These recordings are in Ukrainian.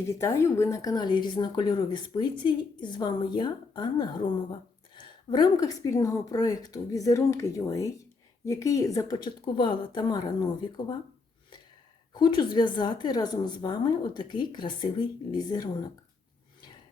Друзі, вітаю! Ви на каналі Різнокольорові спиці і з вами я, Анна Громова. В рамках спільного проєкту Візерунки UA, який започаткувала Тамара Новікова, хочу зв'язати разом з вами отакий красивий візерунок.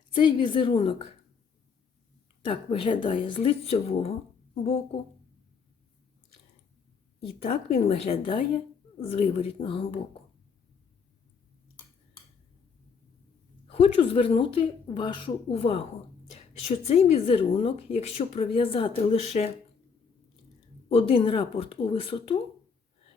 Цей візерунок так виглядає з лицьового боку. І так він виглядає з виворітного боку. Хочу звернути вашу увагу, що цей візерунок, якщо пров'язати лише один рапорт у висоту,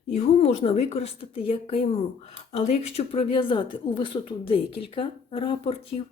його можна використати як кайму. Але якщо пров'язати у висоту декілька рапортів,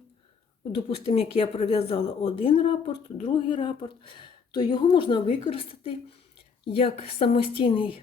допустимо, як я пров'язала один рапорт, другий рапорт, то його можна використати як самостійний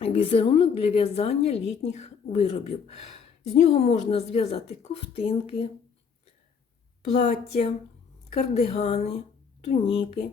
візерунок для в'язання літніх виробів. З нього можна зв'язати ковтинки, плаття, кардигани, туніки.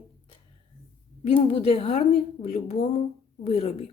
Він буде гарний в будь-якому виробі.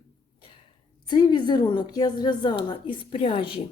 Цей візерунок я зв'язала із пряжі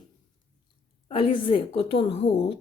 Alize Cotton Gold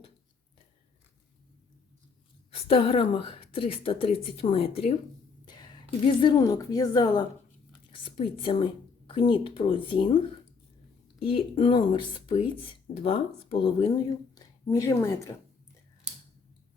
в 100 грамах 330 метрів. Візерунок в'язала спицями Knit Pro Zing і номер спиць 2,5 мм.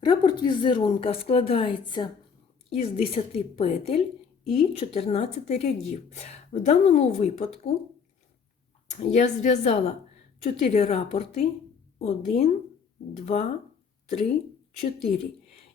Рапорт візерунка складається із 10 петель і 14 рядів. В даному випадку я зв'язала 4 рапорти 1, 2, 3, 4.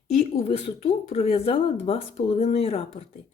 І у висоту пров'язала 2,5 рапорти.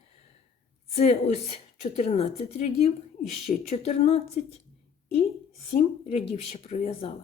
Це ось 14 рядів і ще 14 і 7 рядів ще пров'язала.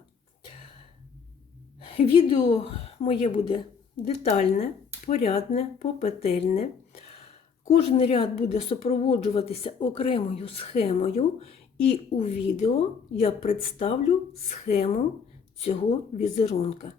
Відео моє буде детальне, порядне, попетельне. Кожен ряд буде супроводжуватися окремою схемою, і у відео я представлю схему цього візерунка.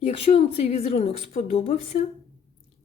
Якщо вам цей візерунок сподобався,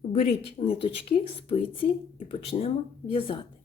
беріть ниточки, спиці і почнемо в'язати.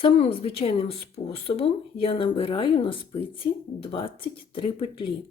Самим звичайним способом я набираю на спиці 23 петлі.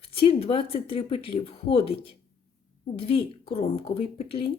В ці 23 петлі входить 2 кромкові петлі,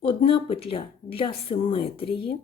одна петля для симетрії,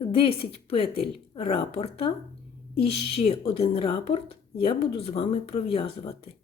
10 петель рапорта і ще один рапорт я буду з вами пров'язувати.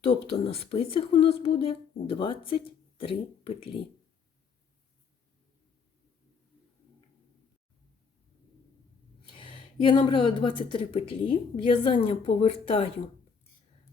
Тобто на спицях у нас буде 23 петлі. Я набрала 23 петлі, в'язання повертаю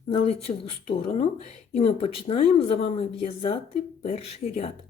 на лицеву сторону, і ми починаємо за вами в'язати перший ряд.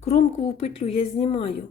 Кромкову петлю я знімаю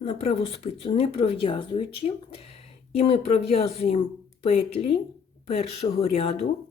на праву спицю, не пров'язуючи, і ми пров'язуємо петлі першого ряду,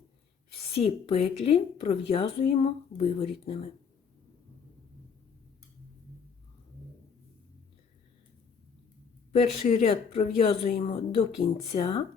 всі петлі пров'язуємо виворітними. Перший ряд пров'язуємо до кінця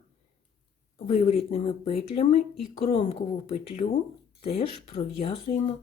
виворітними петлями і кромкову петлю теж пров'язуємо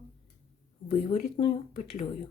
виворітною петлею.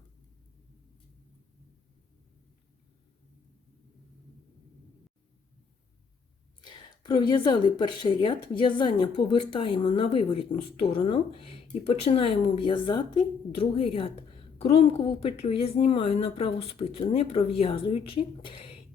Пров'язали перший ряд, в'язання повертаємо на виворітну сторону і починаємо в'язати другий ряд. Кромкову петлю я знімаю на праву спицю, не пров'язуючи.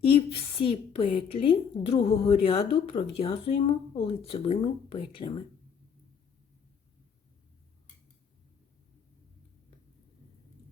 І всі петлі другого ряду пров'язуємо лицевими петлями.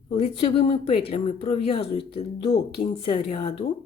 Лицевими петлями пров'язуйте до кінця ряду,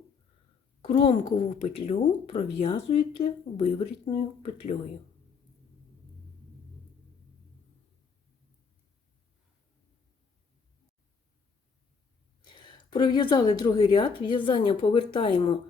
кромкову петлю пров'язуєте виворітною петлею. Пров'язали другий ряд, в'язання повертаємо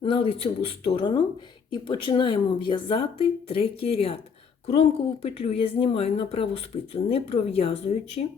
на лицеву сторону і починаємо в'язати третій ряд. Кромкову петлю я знімаю на праву спицю, не пров'язуючи.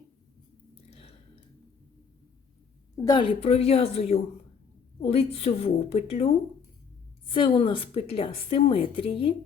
Далі пров'язую лицеву петлю. Це у нас петля симетрії.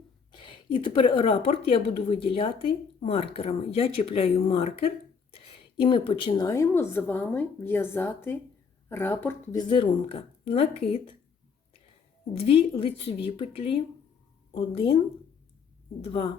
І тепер рапорт я буду виділяти маркерами. Я чіпляю маркер І ми починаємо з вами в'язати рапорт візерунка. Накид, дві лицеві петлі, один, два.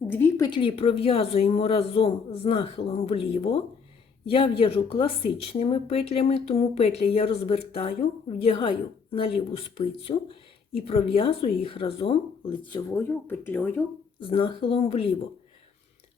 Дві петлі пров'язуємо разом з нахилом вліво. Я в'яжу класичними петлями, тому петлі я розвертаю, вдягаю на ліву спицю і пров'язую їх разом лицьовою петлею з нахилом вліво.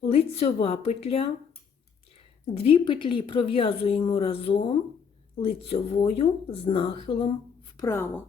Лицьова петля. Дві петлі пров'язуємо разом лицьовою з нахилом вправо.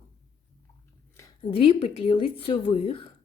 Дві петлі лицьових.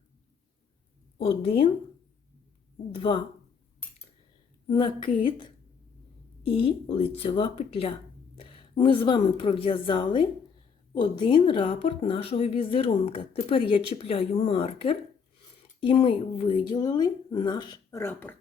Один, два. Накид і лицьова петля. Ми з вами пров'язали один рапорт нашого візерунка. Тепер я чіпляю маркер, і ми виділили наш рапорт.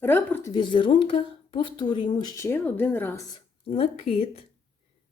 Рапорт візерунка повторюємо ще один раз. Накид,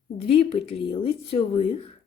дві петлі лицьових,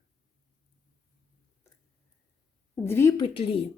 дві петлі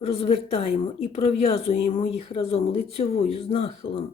розвертаємо і пров'язуємо їх разом лицьовою з нахилом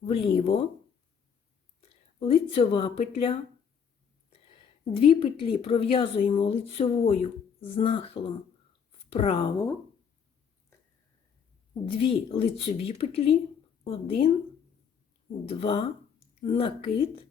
вліво, лицьова петля, дві петлі пров'язуємо лицьовою з нахилом вправо, дві лицьові петлі, один, два, накид,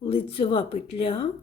лицьова петля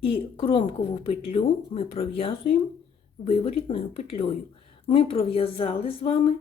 і кромкову петлю ми пров'язуємо виворітною петлею. Ми пров'язали з вами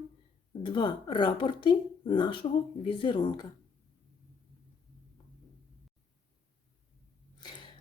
два рапорти нашого візерунка.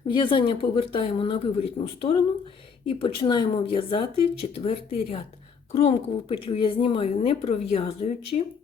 В'язання повертаємо на виворітну сторону і починаємо в'язати четвертий ряд. Кромкову петлю я знімаю не пров'язуючи.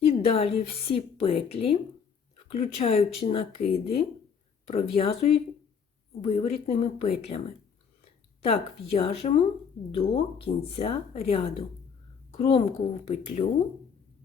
І далі всі петлі, включаючи накиди, пров'язую виворітними петлями. Так в'яжемо до кінця ряду. Кромкову петлю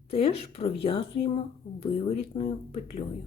теж пров'язуємо виворітною петлею.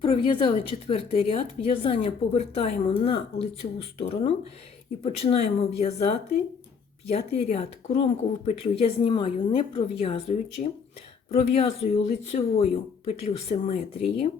Пров'язали четвертий ряд, в'язання повертаємо на лицеву сторону і починаємо в'язати п'ятий ряд. Кромкову петлю я знімаю не пров'язуючи, пров'язую лицевою петлю симетрії,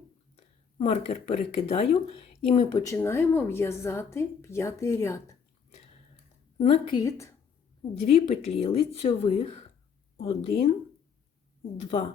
маркер перекидаю, і ми починаємо в'язати п'ятий ряд. Накид, дві петлі лицьових, один, два.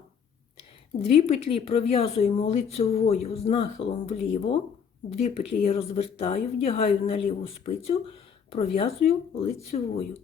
Дві петлі пров'язуємо лицьовою з нахилом вліво, дві петлі я розвертаю, вдягаю на ліву спицю, пров'язую лицьовою.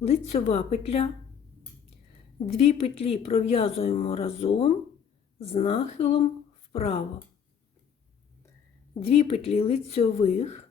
Лицьова петля. Дві петлі пров'язуємо разом з нахилом вправо. Дві петлі лицьових,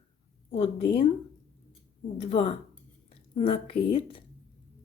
один, два, накид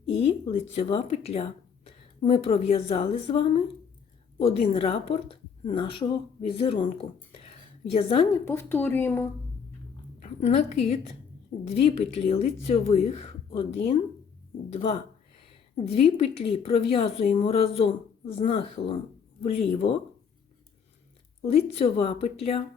і лицьова петля. Ми пров'язали з вами один рапорт нашого візерунку. В'язання повторюємо. Накид, дві петлі лицьових, один, два. Дві петлі пров'язуємо разом з нахилом вліво, лицьова петля.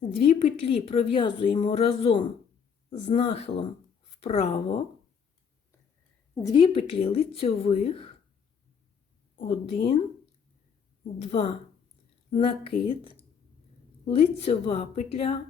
Дві петлі пров'язуємо разом з нахилом вправо, дві петлі лицьових, один, два, накид, лицьова петля.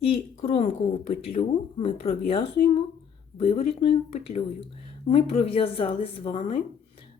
І кромкову петлю ми пров'язуємо виворітною петлею. Ми пров'язали з вами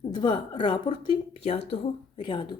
два рапорти п'ятого ряду.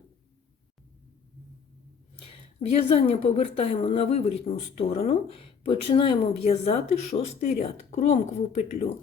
В'язання повертаємо на виворітну сторону, починаємо в'язати шостий ряд, кромкову петлю.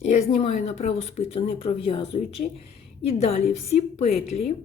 Я знімаю на праву спицю, не пров'язуючи, і далі всі петлі,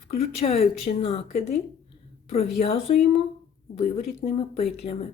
включаючи накиди, пров'язуємо виворітними петлями.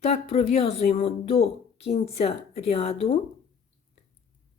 Так пров'язуємо до кінця ряду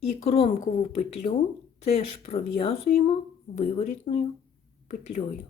і кромкову петлю теж пров'язуємо виворітною петлею.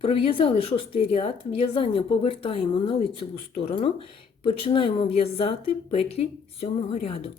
Пров'язали шостий ряд, в'язання повертаємо на лицеву сторону, починаємо в'язати петлі сьомого ряду.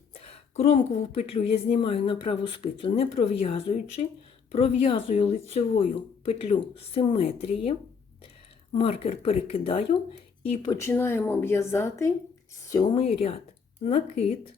Кромкову петлю я знімаю на праву спицю, не пров'язуючи, пров'язую лицевою петлю симетрії, Маркер перекидаю і починаємо в'язати сьомий ряд. Накид,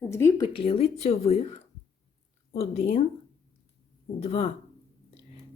дві петлі лицьових, один, два.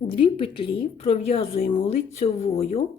Дві петлі пров'язуємо лицьовою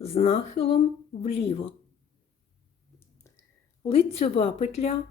з нахилом вліво. Лицьова петля.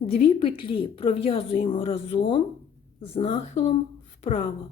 Дві петлі пров'язуємо разом з нахилом вправо.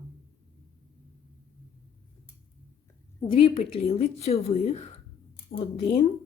Дві петлі лицьових, один,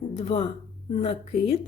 два, накид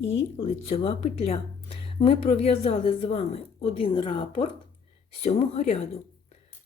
і лицьова петля. Ми пров'язали з вами один рапорт сьомого ряду.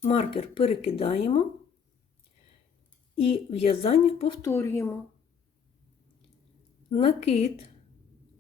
Маркер перекидаємо і в'язання повторюємо. Накид,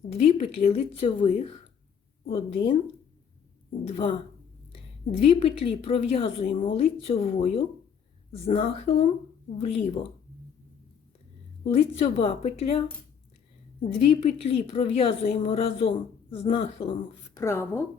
дві петлі лицьових, один, два. Дві петлі пров'язуємо лицьовою з нахилом вліво. Лицьова петля. Дві петлі пров'язуємо разом з нахилом вправо.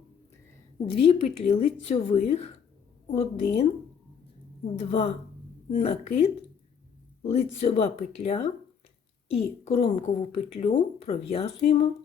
Дві петлі лицьових, один, два, накид, лицьова петля і кромкову петлю пров'язуємо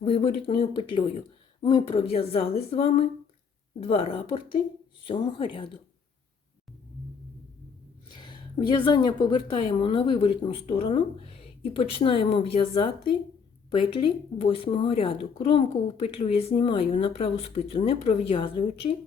виворітною петлею. Ми пров'язали з вами два рапорти сьомого ряду. В'язання повертаємо на виворітну сторону і починаємо в'язати петлі восьмого ряду. Кромкову петлю я знімаю на праву спицю, не пров'язуючи.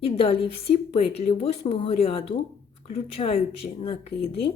І далі всі петлі восьмого ряду, включаючи накиди,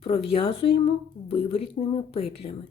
пров'язуємо виворітними петлями.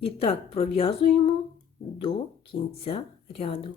І так пров'язуємо до кінця ряду.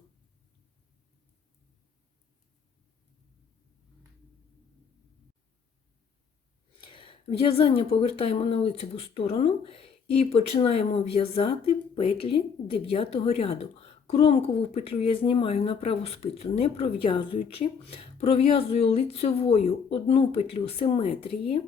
В'язання повертаємо на лицеву сторону і починаємо в'язати петлі 9 ряду. Кромкову петлю я знімаю на праву спицю, не пров'язуючи, пров'язую лицьовою одну петлю симетрії,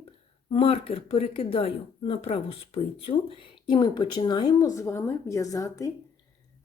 маркер перекидаю на праву спицю, і ми починаємо з вами в'язати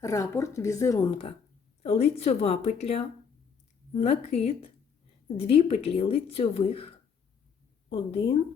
рапорт візерунка. Лицьова петля, накид, дві петлі лицьових, один,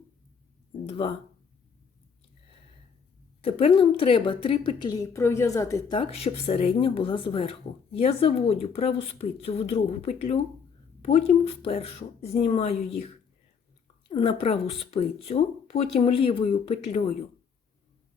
два. Тепер нам треба три петлі пров'язати так, щоб середня була зверху. Я заводю праву спицю в другу петлю, потім в першу, знімаю їх на праву спицю, потім лівою петлею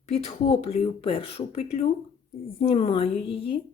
підхоплюю першу петлю, знімаю її,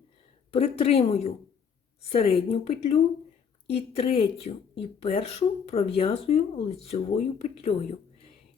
притримую середню петлю і третю і першу пров'язую лицьовою петлею.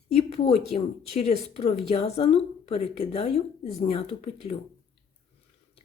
І потім через пров'язану перекидаю зняту петлю.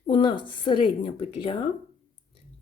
У нас середня петля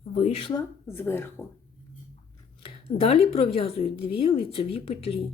вийшла зверху. Далі пров'язую дві лицеві петлі.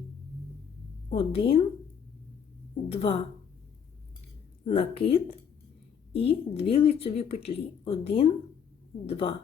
Один, два, накид і дві лицеві петлі. Один, два.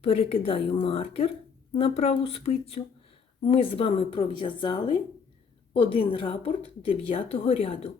Перекидаю маркер на праву спицю. Ми з вами пров'язали один рапорт 9 ряду.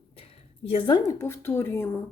В'язання повторюємо.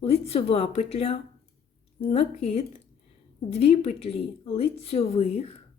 Лицьова петля, накид, дві петлі лицьових,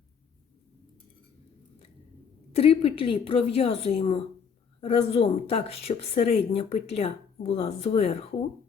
три петлі пров'язуємо разом так, щоб середня петля була зверху.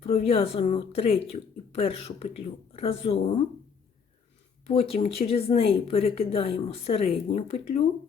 Пров'язуємо третю і першу петлю разом. Потім через неї перекидаємо середню петлю.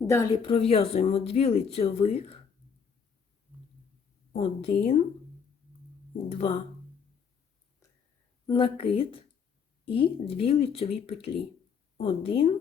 Далі пров'язуємо дві лицьових, один, два, накид і дві лицьові петлі. Один,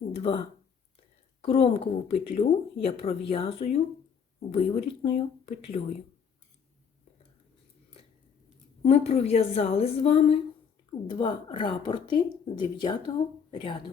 два. Кромкову петлю я пров'язую виворітною петлею. Ми пров'язали з вами два рапорти 9 ряду.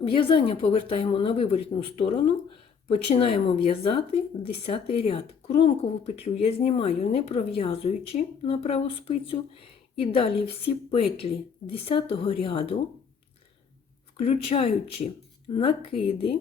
В'язання повертаємо на виворітну сторону, починаємо в'язати 10 ряд. Кромкову петлю я знімаю, не пров'язуючи на праву спицю, і далі всі петлі 10 ряду, включаючи накиди,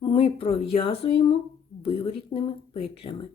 ми пров'язуємо виворітними петлями.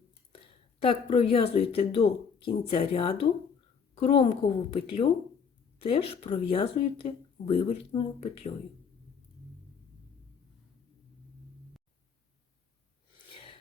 Так пров'язуйте до кінця ряду Кромкову петлю теж пров'язуєте виворітною петлею.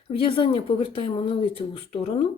В'язання повертаємо на лицеву сторону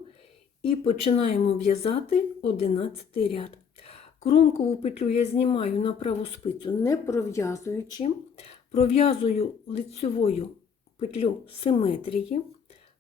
і починаємо в'язати 11 ряд. Кромкову петлю я знімаю на праву спицю, не пров'язуючи, пров'язую лицевою петлю симетрії,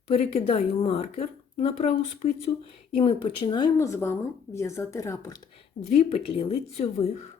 перекидаю маркер на праву спицю, і ми починаємо з вами в'язати рапорт. Дві петлі лицьових,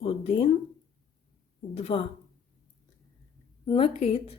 один, два, накид,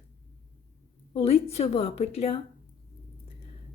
лицьова петля.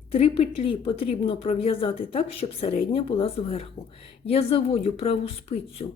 Три петлі потрібно пров'язати так, щоб середня була зверху. Я заводю праву спицю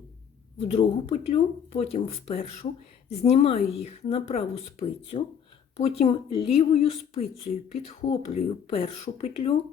в другу петлю, потім в першу, знімаю їх на праву спицю, потім лівою спицею підхоплюю першу петлю,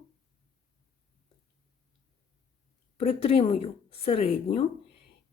притримую середню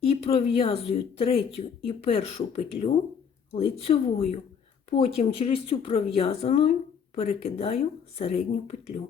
і пров'язую третю і першу петлю лицьовою. Потім через цю пров'язаною перекидаю середню петлю.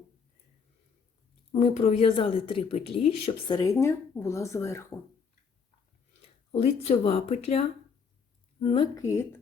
Ми пров'язали три петлі, щоб середня була зверху. Лицьова петля, накид,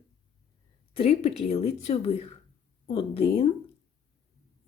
три петлі лицьових. Один,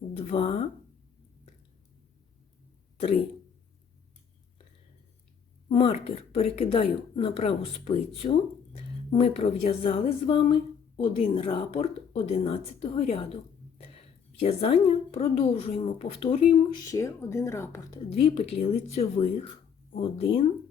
два, три. Маркер перекидаю на праву спицю. Ми пров'язали з вами один рапорт 11 ряду. В'язання продовжуємо, повторюємо ще один рапорт. Дві петлі лицьових, один,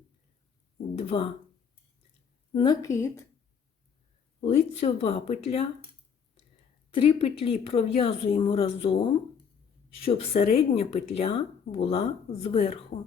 два. Накид, лицьова петля. Три петлі пров'язуємо разом, щоб середня петля була зверху.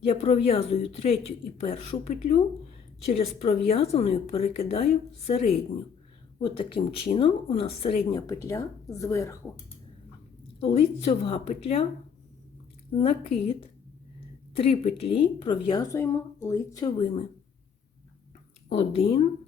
Я пров'язую третю і першу петлю, через пров'язану перекидаю середню. От таким чином у нас середня петля зверху. Лицьова петля, накид, три петлі пров'язуємо лицьовими. Один,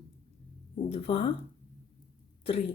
два, три.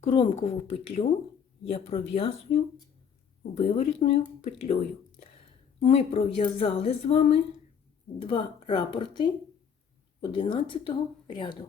Кромкову петлю я пров'язую виворітною петлею. Ми пров'язали з вами два рапорти 11 ряду.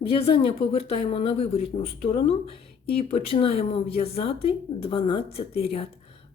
В'язання повертаємо на виворітну сторону і починаємо в'язати 12 ряд.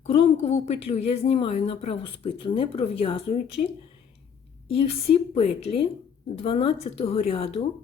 Кромкову петлю я знімаю на праву спицю, не пров'язуючи, і всі петлі 12 ряду,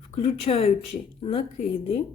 включаючи накиди,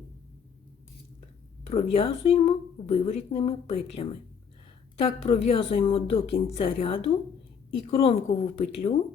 пров'язуємо виворітними петлями. Так пров'язуємо до кінця ряду і кромкову петлю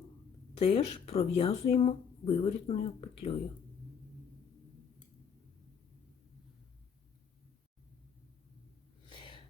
теж пров'язуємо виворітною петлею.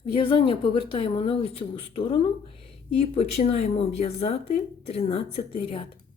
В'язання повертаємо на лицеву сторону і починаємо в'язати 13 ряд.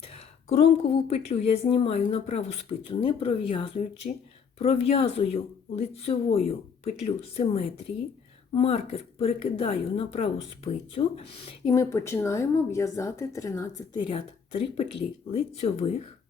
Кромкову петлю я знімаю на праву спицю, не пров'язуючи, пров'язую лицевою петлю симетрії, маркер перекидаю на праву спицю, і ми починаємо в'язати 13 ряд. Три петлі лицьових,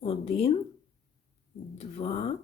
1, 2,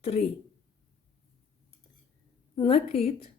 3 накид.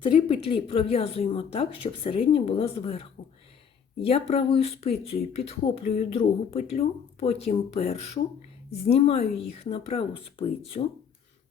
Три петлі пров'язуємо так, щоб середня була зверху. Я правою спицею підхоплюю другу петлю, потім першу, знімаю їх на праву спицю,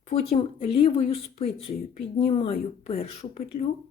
потім лівою спицею піднімаю першу петлю,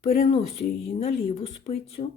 переношу її на ліву спицю,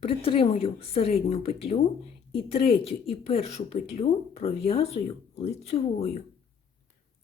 притримую середню петлю і третю і першу петлю пров'язую лицевою.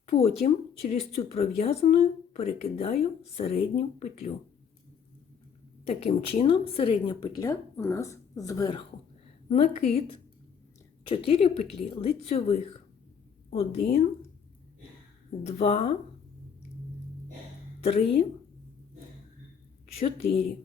Потім через цю пров'язану перекидаю середню петлю. Таким чином, середня петля у нас зверху. Накид 4 петлі лицьових. 1, 2, 3, 4.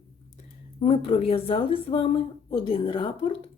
Ми пров'язали з вами один рапорт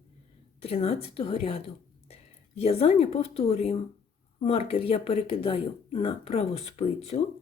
13 ряду. В'язання повторюємо. Маркер я перекидаю на праву спицю,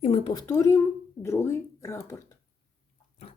і ми повторюємо другий рапорт.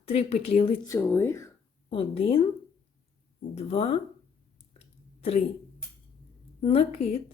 Три петлі лицьових, один, два, три. Накид.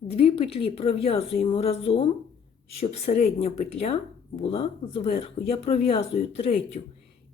Дві петлі пров'язуємо разом, щоб середня петля була зверху. Я пров'язую третю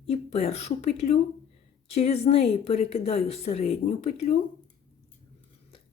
і першу петлю, через неї перекидаю середню петлю,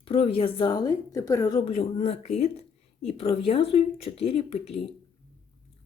пров'язали, тепер роблю накид і пров'язую 4 петлі.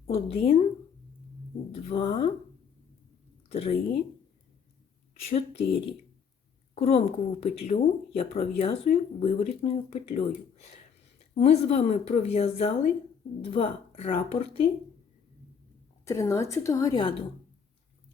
1, 2, 3, 4. Кромкову петлю я пров'язую виворітною петлею. Ми з вами пров'язали два рапорти 13 ряду.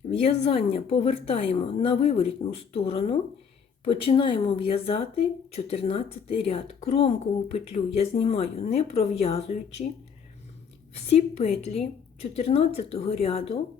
В'язання повертаємо на виворітну сторону, починаємо в'язати 14 ряд. Кромкову петлю я знімаю не пров'язуючи. Всі петлі 14 ряду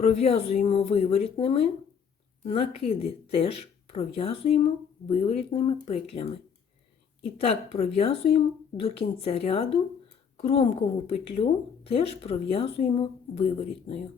пров'язуємо виворітними, накиди теж пров'язуємо виворітними петлями. І так пров'язуємо до кінця ряду, кромкову петлю теж пров'язуємо виворітною.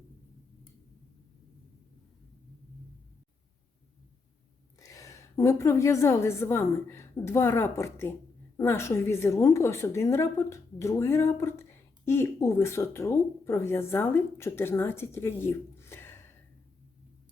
Ми пров'язали з вами два рапорти нашого візерунку, ось один рапорт, другий рапорт, і у висоту пров'язали 14 рядів.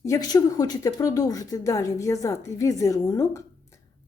Якщо ви хочете продовжити далі в'язати візерунок,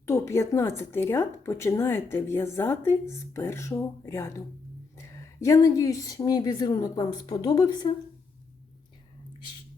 то 15 ряд починаєте в'язати з першого ряду. Я надіюсь, мій візерунок вам сподобався.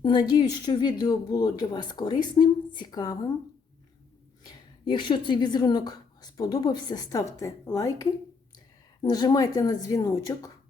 Надіюсь, що відео було для вас корисним, цікавим. Якщо цей візерунок сподобався, ставте лайки, нажимайте на дзвіночок,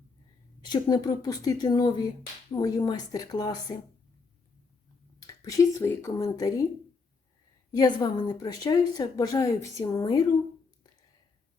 щоб не пропустити нові мої майстер-класи. Пишіть свої коментарі. Я з вами не прощаюся. Бажаю всім миру,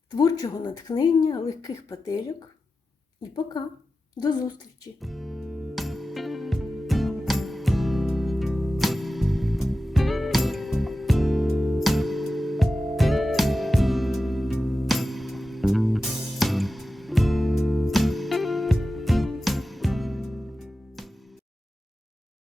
творчого натхнення, легких петельок. І пока. До зустрічі!